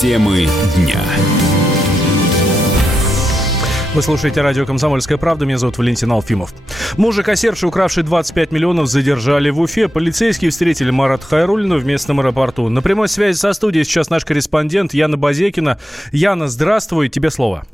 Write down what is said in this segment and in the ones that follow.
Темы дня. Вы слушаете радио «Комсомольская правда». Меня зовут Валентин Алфимов. Мужа кассирши, укравший 25 миллионов, задержали в Уфе. Полицейские встретили Марат Хайрулина в местном аэропорту. На прямой связи со студией сейчас наш корреспондент Яна Базекина. Яна, здравствуй, тебе слово.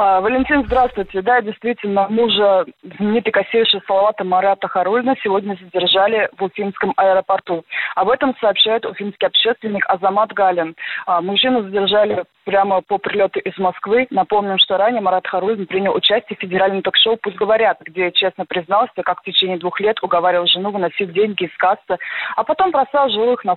А, Валентин, здравствуйте. Да, действительно, мужа знаменитой кассирши Салавата Марата Харульна сегодня задержали в Уфимском аэропорту. Об этом сообщает уфимский общественник Азамат Галин. А, мужчину задержали прямо по прилету из Москвы. Напомним, что ранее Марат Харульн принял участие в федеральном ток-шоу «Пусть говорят», где честно признался, как в течение двух лет уговаривал жену выносить деньги из кассы, а потом бросал живых на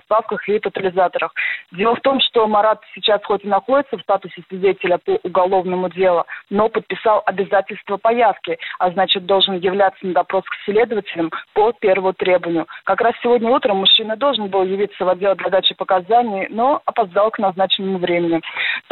ставках и тотализаторах. Дело в том, что Марат сейчас хоть и находится в статусе свидетеля по уголовному делу, но подписал обязательство появки, а значит должен являться на допрос к следователям по первому требованию. Как раз сегодня утром мужчина должен был явиться в отдел для дачи показаний, но опоздал к назначенному времени.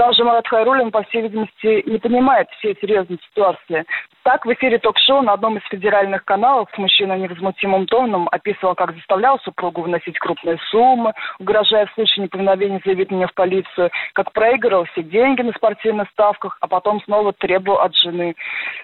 Сам же Марат Хайрулин, по всей видимости, не понимает всей серьезности ситуации. Так, в эфире ток-шоу на одном из федеральных каналов мужчина невозмутимым тоном описывал, как заставлял супругу вносить крупные суммы, угрожая в случае неповиновения заявить меня в полицию, как проигрывал все деньги на спортивных ставках, а потом снова требовал от жены.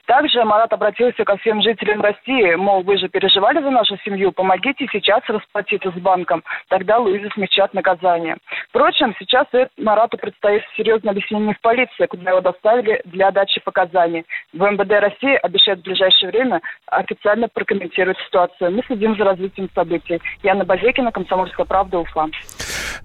Также Марат обратился ко всем жителям России, мол, вы же переживали за нашу семью, помогите сейчас расплатиться с банком, тогда Луиза смягчат наказание. Впрочем, сейчас Марату предстоит серьезное объяснение в полиции, куда его доставили для дачи показаний. В МВД России обещает в ближайшее время официально прокомментировать ситуацию. Мы следим за развитием событий. Яна Базекина, Комсомольская правда, Уфа.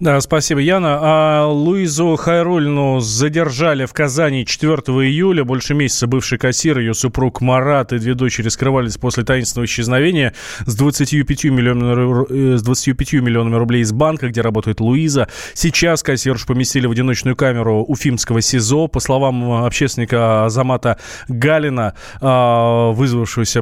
Да, спасибо, Яна. А Луизу Хайрульну задержали в Казани 4 июля. Больше месяца бывший кассир, ее супруг Марат и две дочери скрывались после таинственного исчезновения с 25 миллионами, э, с 25 миллионами рублей из банка, где работает Луиза. Сейчас кассирш поместили в одиночную камеру Уфимского СИЗО. По словам общественника Азамата Галина, а, вызвавшегося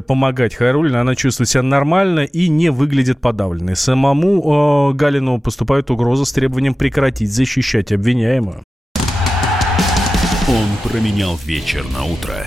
помогать Хайрулина, она чувствует себя нормально и не выглядит подавленной. Самому а, Галину поступают угрозы с требованием прекратить защищать обвиняемую. Он променял вечер на утро,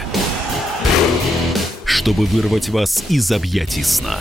чтобы вырвать вас из объятий сна.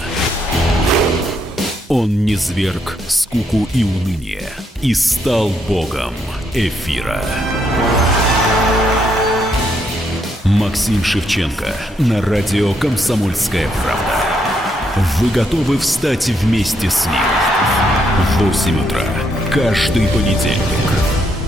Он не зверг скуку и уныние и стал богом эфира. Максим Шевченко на радио «Комсомольская правда». Вы готовы встать вместе с ним? В 8 утра каждый понедельник.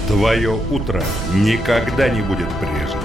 Твое утро никогда не будет прежним.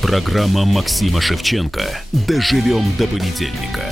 Программа Максима Шевченко «Доживем до понедельника».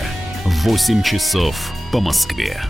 8 часов по Москве.